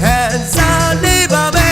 hands on လေးပါပဲ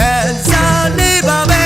hands on လေးပါပဲ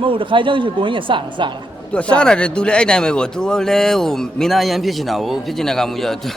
မဟုတ်တခါကြောင့်ရှင်ကိုင်းရစတာစတာသူကစားရတယ်သူလည်းအဲ့တိုင်းပဲပေါ့သူကလည်းဟိုမင်းသားရန်ဖြစ်ချင်တာကိုဖြစ်ချင်တဲ့ကမှုရသူ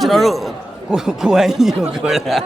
ကျွန်တော်တို့ကိုကိုဝိုင်းကြီးကိုပြောတာ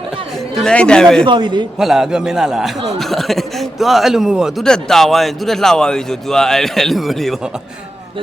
သူလည်းအဲ့တိုင်းပဲဟုတ်လားသူကမင်းသားလားသူကအဲ့လိုမျိုးပေါ့သူတက်တာဝိုင်းသူတက်လှသွားပြီဆိုသူကအဲ့လိုမျိုးလေးပေါ့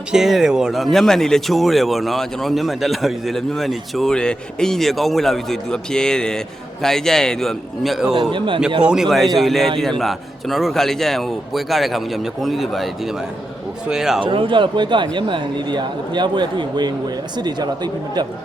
ဖြဲတယ်ပေါ့နော်မျက်မှန်နေလည်းချိုးတယ်ပေါ့နော်ကျွန်တော်မျက်မှန်တက်လာပြီဆိုလည်းမျက်မှန်နေချိုးတယ်အင်ကြီးတွေအကောင်းဝင်လာပြီဆိုသူကဖြဲတယ်ခါလေးကြရင်သူကမျက်ဟိုမျက်ခုံးတွေပါဆိုရင်လည်းတည်တယ်မလားကျွန်တော်တို့ခါလေးကြရင်ဟိုပွဲကတဲ့ခါမှကျမျက်ခုံးလေးတွေပါတည်တယ်မလားဟိုဆွဲတာကျွန်ဟိုတော်တို့ကြတော့ပွဲကမျက်မှန်လေးတွေကဖျားပွဲတွေ့ရင်ဝယ်ရင်ဝယ်အစ်စ်တွေကြတော့တိတ်ပြီးမတက်ဘူး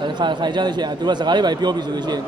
အဲခါခါကြလို့ရှိရင်သူကစကားလေးပါပြောပြီးဆိုလို့ရှိရင်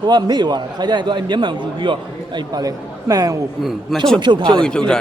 ကိုကမေ့သွားတာခါကြရင်သူအဲ့မျက်မှန်ကိုယူပြီးတော့အဲ့ပါလဲမှန်ကိုဖြုတ်ထား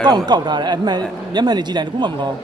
ကောက်ကောက်ထားတယ်အဲ့မှန်မျက်မှန်လေးကြည့်လိုက်တခုမှမကောင်း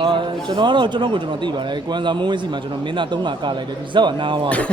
အာကျွန်တော်ကတော့ကျွန်တော်ကိုကျွန်တော်သိပါတယ်ကွမ်စာမုံဝင်းစီမှာကျွန်တော်မင်းသား၃ခါကလိုက်တယ်ဒီဇက်ကနားသွားတယ်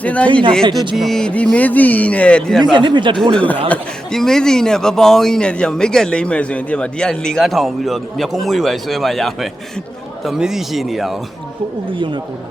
စဉ်းစားကြည့်လေသူဒီဒီမေးစီနဲ့တည်ဒီတယ်မနေ့လားနေ့ပြတက်ထိုးနေလို့လားဒီမေးစီနဲ့ပပောင်းကြီးနဲ့တရားမိတ်ကက်လိမ့်မယ်ဆိုရင်တည်မှာဒီကလေကားထောင်ပြီးတော့မျက်ခုံးမွေးတွေပဲဆွဲမှရမယ်တော့မေးစီရှိနေတာ哦ကိုဥပဒေရုံနဲ့ပို့တာ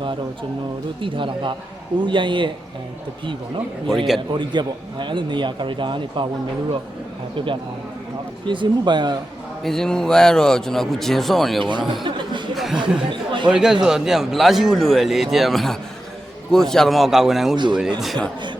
ကတော့ကျွန်တော်တို့သိထားတာကဦးရန်ရဲ့အဲတပီးပေါ့နော် body gap ပေါ့အဲအဲ့လိုနေရာ character ကနေပါဝင်မယ်လို့တော့ပြောပြထားတယ်ပြင်ဆင်မှုပိုင်းကတော့ပြင်ဆင်မှုပိုင်းကတော့ကျွန်တော်အခုဂျင်ဆော့နေတယ်ဗောနော်ဘော်ဒီကက်ဆိုတော့တည်ဘလားရှိဘူးလို့ရလေတည်မလားကိုရှာသမောကာကွယ်နိုင်ဘူးလို့ရလေတည်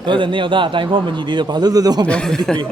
တော့တဲ့နေရောက်သားအတိုင်းဖို့မညီသေးတော့ဘာလို့လို့တော့မပြောမသိဘူး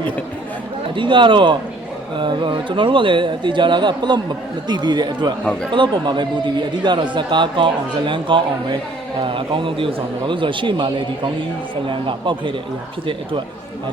အဓိကတော့အဲ ကျွန်တော်တို့ကလည်းတေချာတာကပလော့မသိသေးတဲ့အတွက်ပလော့ပေါ်မှာပဲမူတည်ပြီးအဓိကတော့ဇက်ကားကောင်းအောင်ဇလန်းကောင်းအောင်ပဲအကောင်းဆုံးတရုပ်ဆောင်တယ်ဘာလို့ဆိုတော့ရှေ့မှာလည်းဒီကောင်းကြီးဇလန်းကပောက်ခဲ့တဲ့အရာဖြစ်တဲ့အတွက်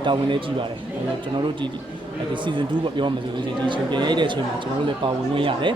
တာဝန်လေးကြည့်ပါတယ်အဲကျွန်တော်တို့ဒီဒီ season 2ပေါ့ပြောမှဆိုလို့ရှိရင်ဒီအချိန်ပြန်ရိုက်တဲ့အချိန်မှာကျွန်တော်တို့လည်းပါဝင်ဝင်ရတယ်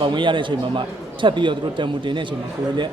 ပါဝင်ရတဲ့အချိန်မှာမှထပ်ပြီးတော့တို့တန်မူတင်တဲ့အချိန်မှာကိုယ်လည်း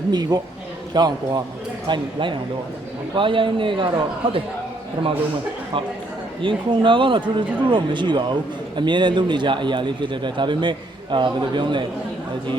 အမိပေါ့ကြောင်းပေါ်ခိုင်းလိုက်အောင်တော့ပါရိုင်းနေကတော့ဟုတ်တယ်ပထမဆုံးပဲဟုတ် ရင်ခုန်တာကတော့ထူးထူးထူးထူးတော့မရှိပါဘူးအမြဲတမ်းလုပ်နေကြအရာလေးဖြစ်တဲ့အတွက်ဒါပေမဲ့အာဘယ်လိုပြောမလဲဒီ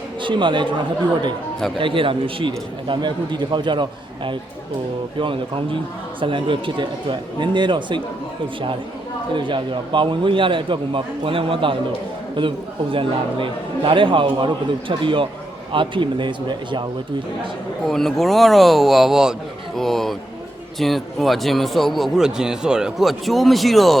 ရှိမှလည်းကျွန်တော် happy birthday တိုက်ခဲ့တာမျိုးရှိတယ်ဒါပေမဲ့အခုဒီတစ်ခေါက်ကျတော့အဲဟိုပြောရမယ်ဆိုခေါင်းကြီးဇလန်တွေဖြစ်တဲ့အတွက်နည်းနည်းတော့စိတ်လှုပ်ရှားတယ်လှုပ်ရှားဆိုတော့ပါဝင်ခွင့်ရတဲ့အတွက်ကိုမှဝန်လန်းဝတ်တာလို့ဘယ်လိုပုံစံလာလဲလာတဲ့ဟာကိုငါတို့ဘယ်လိုဖြတ်ပြီးတော့အားဖြည့်မလဲဆိုတဲ့အရာကိုပဲတွေးတယ်ဟိုငကိုတော့ကတော့ဟိုပါဗောဟို ဂျင်ဟိုကဂျင်မဆော့ဘူးအခုတော့ဂျင်ဆော့တယ်အခုကကျိုးမရှိတော့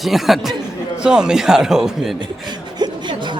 ဂျင်ကဆော့မရတော့ဘူးဖြစ်နေ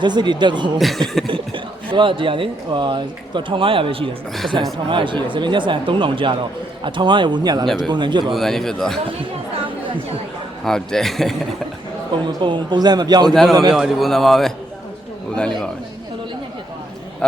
လက်စစ်တွေတက်ကုန်သူကဒီဟာလေဟိုသူ1500ပဲရှိတယ်ပတ်စံ1500ရှိတယ်စပင်းချက်ဆန်3000ကျတော့အ1500ကိုညှက်လာတယ်ဒီပုံစံဖြစ်သွားပုံစံလေးဖြစ်သွားဟုတ်တယ်ပုံပုံပုံစံမပြောင်းပုံဘူးစံတော့မပြောဒီပုံစံပါပဲပုံစံလေးပါပဲဘ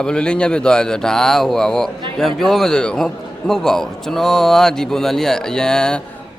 ယ်လိုလေးညက်ဖြစ်သွားလဲဆိုတော့ဒါဟိုပါဗောပြန်ပြောမယ်ဆိုဟုတ် မဟုတ်ပါဘူးကျွန်တော်ကဒီပုံစံလေးကအရန်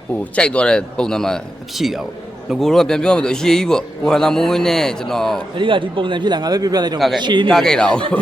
ဟိုကြိုက်သွားတဲ့ပုံစံမှာအဖြစ်တာဗော ငကိုတော့ပြန်ပြောမယ်ဆိုအရှိကြီးပေါ့ကိုဟန်သာမိုးဝင်းနဲ့ကျွန်တော် အဓိကဒီပုံစံဖြစ်လာငါပဲပြောပြလိုက်တော့ကဲကဲရှင်းနေကဲခဲ့တာဟုတ်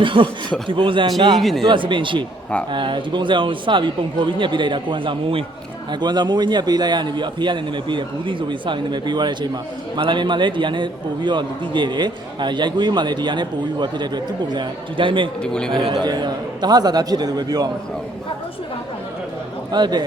ဒီပုံစံကရှင်းဖြစ်နေတယ်သူကစပင်ရှေ့ဟုတ် အဲဒီပုံစံကိုစပြီးပုံဖော်ပြီးညှက်ပေးလိုက်တာကွမ်စာမိုးဝင်းအဲကွမ်စာမိုးဝင်းညှက်ပေးလိုက်ရနေပြီးတော့အဖေကလည်းနာမည်ပေးတယ်ဘူးသီဆိုပြီးစပြီးနာမည်ပေးသွားတဲ့အချိန်မှာမာလာမင်းမှာလည်းဒီဟာနဲ့ပို့ပြီးတော့လူသိခဲ့တယ်အဲရိုက်ကွေးမှာလည်းဒီဟာနဲ့ပို့ပြီးတော့ဖြစ်တဲ့အတွက်သူ့ပုံစံဒီတိုင်းပဲဒီပုံလေးပဲဖြစ်သွားတယ်တဟဇာတာဖြစ်တယ်လို့ပဲပြောရမှာဟုတ်တယ်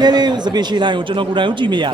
နည်းနည်းလေးစပင်ရှေ့လိုင်းကိုကျွန်တော်ကိုယ်တိုင်ကိုကြည့်မရတာ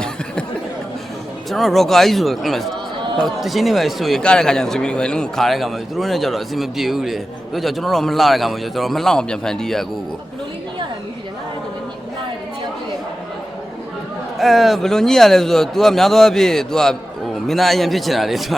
ကျွန်တော်ရော့ကာကြီးဆိုတော့ဟိုတချင်းနေပဲဆိုရင်ကားတဲ့ခါကျရင်စပင်းတွေလုံးခါတဲ့ခါမှာသူတို့နဲ့ကြတော့အဆင်မပြေဘူးလေသူတို့ကြောင့်ကျွန်တော်တော့မလှတဲ့ခါမှာကျွန်တော်မလှအောင်ပြန်ဖန်တီးရကိုကို ဘလိုလေးညရတာမျိုးရှိတယ်လားအဲ့ဒါလည်းညညရတယ်ညရပြည့်တယ် အဲဘယ်လိုညိရလဲဆိုတော့ तू ကများသောအားဖြင့် तू ကဟိုမင်းသားအရင်ဖြစ်ချင်တာလေ तू က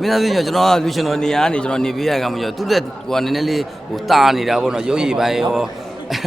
မင်းသားဖြစ်ချင်ကျွန်တော်ကလူရှင်တော်နေရာကနေကျွန်တော်နေပေးရတဲ့ခါမှာကျတော့သူ့တဲ့ဟိုကနည်းနည်းလေးဟိုတာနေတာပေါ့နော်ရုပ်ရည်ပိုင်းရော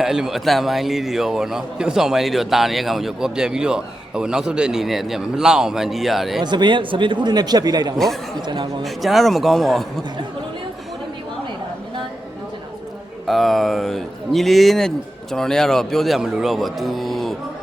အဲ့လိုမျိုးအတန်ပိုင်းလေးတွေရောပေါ့နော်ပြုတ်ဆောင်ပိုင်းလေးတွေရောတာနေတဲ့ခါမှာကျတော့ကိုယ်ပြန်ပြီးတော့ ဟိုနောက်ဆုတ်တဲ့အနေနဲ့မလှအောင်ဖန်တီးရတယ် စပင်စပင်တစ်ခုတည်းနဲ့ဖြတ်ပေးလိုက်တာဟောဒီကျန်တာကောင်းလဲ ကျွန်တော်တော့မကောင်းပါဘူး ဘလိုလေးကိုကိုတင်ပြီးကောင်းနေတာမင်းသားပြောချင်တာဆိုတော့ အာညီလေးနဲ့ကျွန်တော်လည်းကတော့ပြောစရာမလိုတော့ဘူး तू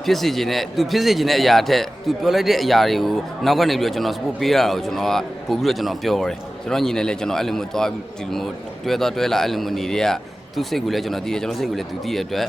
ဖြစ်စေခြင်းနဲ့ तू ဖြစ်စေခြင်းတဲ့အရာထက် तू ပြောလိုက်တဲ့အရာတွေကိုနောက်ကနေပြီးတော့ကျွန်တော် support ပေးရတာကိုကျွန်တော်ကပို့ပြီးတော့ကျွန်တော်ပြောရဲကျွန်တော်ညီနဲ့လည်းကျွန်တော်အဲ့လိုမျိုးသွားပြီးဒီလိုမျိုးတွဲသွားတွဲလာအဲ့လိုမျိုးနေတွေက သူ့စိတ်ကိုလည်းကျွန်တော်သိတယ်ကျွန်တော်စိတ်ကိုလည်းသူသိတဲ့အတွက်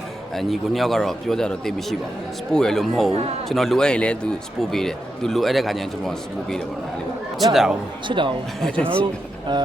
ညီကိုနှစ်ယောက်ကတော့ပြောကြတော့တိတ်မရှိပါဘူး sport ရလို့မဟုတ်ဘူးကျွန်တော်လိုအပ်ရင်လည်းသူ sport ပေးတယ်သူလိုအပ်တဲ့ခါကျရင်ကျွန်တော် sport ပေးတယ်ပေါ့နော်အဲ့လိုချစ်တာဟုတ်ချစ်တာဟုတ်ကျွန်တော်တို့အဲ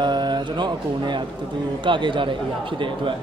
ကျွန်တော်အကိုနဲ့တူတူကခဲ့ကြတဲ့အရာဖြစ်တဲ့အတွက်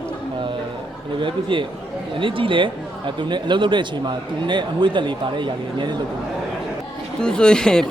အဲဘယ်လိုပဲဖြစ်ဖြစ်ယနေ့တိလည်းသူနဲ့အလုပ်လုပ်တဲ့အချိန်မှာသူနဲ့အမွေးသက်လေးပါတဲ့အရာတွေအများကြီးလုပ်ကုန်တယ်သူဆိုရင်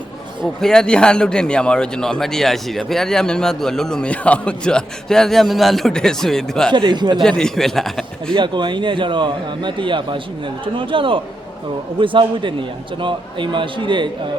ဟိုဖရာတရားလှုပ်တဲ့နေရာမှာတော့ကျွန်တော်အမှတ်တရရှိတယ်ဖရာတရားများများသူကလှုပ်လို့မရဘူးသူကဖရာတရားများများလှုပ်တယ်ဆိုရင်သူကဖြတ်တယ်ဖြတ်လားဖြတ်တယ်ပဲလားအဒီကကိုယ်အင်းနဲ့ကျတော့အမတ်တရပါရှိနေတယ်ကျွန်တော်ကျတော့ဟိုအဝိစားဝိတဲ့နေရာကျွန်တော်အိမ်မှာရှိတဲ့အဲ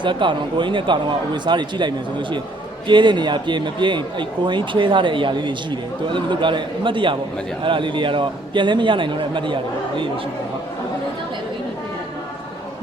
ဇက်ကတော့ကိုယ်အင်းနဲ့ကတော့အဝိစားတွေကြည့်လိုက်မယ်ဆိုလို့ရှိရင်ပြဲတဲ့နေရာပြဲမပြဲရင်အဲကိုယ်အင်းဖြဲထားတဲ့အရာလေးတွေရှိတယ်သူအဲ့လိုလုပ်ထားတဲ့အမတ်တရပေါ့အဲ့ဒါလေးတွေကတော့ပြန်လဲမရနိုင်တော့တဲ့အမတ်တရတွေပေါ့အဲ့ဒီလိုရှိတယ်ဟုတ်ဘယ်လိုကြောင့်လဲလို့အိမ်ကြီးပြင်တယ်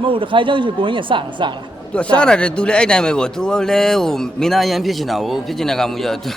မဟုတ်တစ်ခါကြောင့်ရှိကိုယ်အင်းရစတာစတာ သူကစားရတယ်သူလည်းအဲ့တိုင်းပဲပေါ့သူကလည်းဟိုမင်းသားရန်ဖြစ်ချင်တာကိုဖြစ်ချင်တဲ့ကမှုရသူ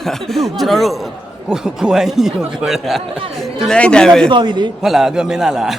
ကျွန်တော်တို့ကိုကိုဟန်ကြီးကိုပြောတာသူလည်းအဲ့တိုင်းပဲဟုတ်လားသူကမင်းသားလား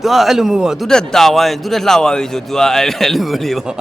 သူကအဲ့လိုမျိုးပေါ့သူတက်တာဝိုင်းသူတက်လှသွားပြီဆိုသူကအဲ့လိုမျိုးလေးပေါ့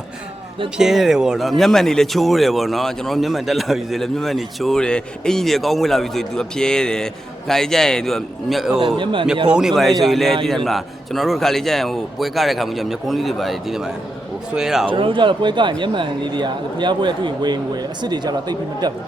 ဖြဲတယ်ပေါ့နော်မျက်မှန်တွေလည်းချိုးတယ်ပေါ့နော်ကျွန်တော်မျက်မှန်တက်လာပြီဆိုလည်းမျက်မှန်တွေချိုးတယ်အင်ကြီးတွေအကောင်းဝင်လာပြီဆိုသူကဖြဲတယ်ခါလေးကြရင်သူကမျက်ဟိုမျက်ခုံးတွေပါဆိုရင်လည်းတည်တယ်မလားကျွန်တော်တို့ခါလေးကြရင်ဟိုပွဲကားတဲ့ခါမှကျမျက်ခုံးလေးတွေပါတည်တယ်မလားဟိုဆွဲတာကျွန်ဟုတ်တော်တို့ကျတော့ပွဲကမျက်မှန်လေးတွေကဖျားပွဲတွေ့ရင်ဝေရင်ဝေအစ်စ်တွေကျတော့တိတ်ပြီးမတက်ဘူး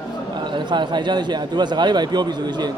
အဲခါခါကြလို့ရှိရင်သူကစကားလေးပါပြောပြီးဆိုလို့ရှိရင်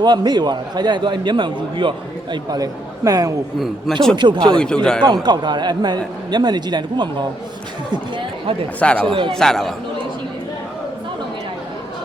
ကိုကမေ့သွားတာခါကြရင်သူကအဲ့မျက်မှန်ကိုယူပြီးတော့အဲ့ပါလေမှန်ကိုဖြုတ်ဖြုတ်ထားကောက်ကောက်ထားတယ်အဲ့မှန်မျက်မှန်တွေကြည့်လိုက်တခုမှမကောင်းဟုတ်တယ်စတာပါစတာပါဘယ်လိုလေးရှိလဲစောက်လုံးခဲ့တာလေ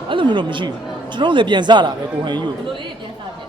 အဲ့လိုမျိုးတော့မရှိဘူးကျွန်တော်လည်းပြန်စတာပဲကိုဟန်ကြီးကိုဘယ်လိုလေးပြန်စားပြန်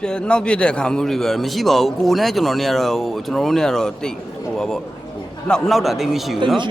ပြန်နောက်ပြစ်တဲ့ခါမှုတွေပဲမရှိပါဘူးကိုနဲ့ကျွန်တော်နဲ့ကတော့ဟိုကျွန်တော်တို့နဲ့ကတော့တိတ်ဟိုပါပေါ့ဟိုနောက်နောက်တာတိတ်မရှိဘူးနော်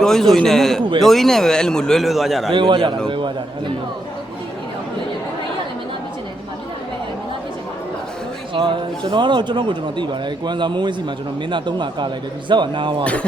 ပြောရင်းဆိုရင်လည်းပြောရင်းနဲ့ပဲအဲ့လိုမျိုးလွဲလွဲသွားကြတာလွဲသွားကြတာလွဲသွားကြတာအဲ့လိုမျိုး ခိုင်းရတယ်မင်းသားပြချင်တယ်ဒီမှာပြချင်တယ်မင်းသားပြချင်တယ်ဘယ်လိုလေးရှိ အာကျွန်တော်ကတော့ကျွန်တော်ကိုကျွန်တော်သိပါတယ်ကွမ်စာမိုးဝင်းစီမှာကျွန်တော်မင်းသား၃ခါကလိုက်တယ်ဒီဇက်ကနားသွားတယ်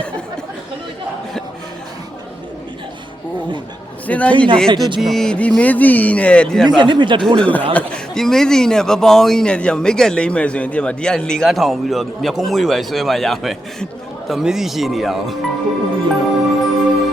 ဟိုစဉ်းစားကြည့်လေသူဒီဒီမေးစီနဲ့ဒီဒီနေ့နေ့ပြတက်ထိုးနေလို့လားလို့ဒီမေးစီနဲ့ပပောင်းကြီးနဲ့ဒီကမိတ်ကလိမ့်မယ်ဆိုရင်ဒီမှာဒီကလေကားထောင်ပြီးတော့မျက်ခုံးမွေးတွေပဲဆွဲမှရမယ်တော့မေးစီရှိနေတာ哦ကိုဦးကြီး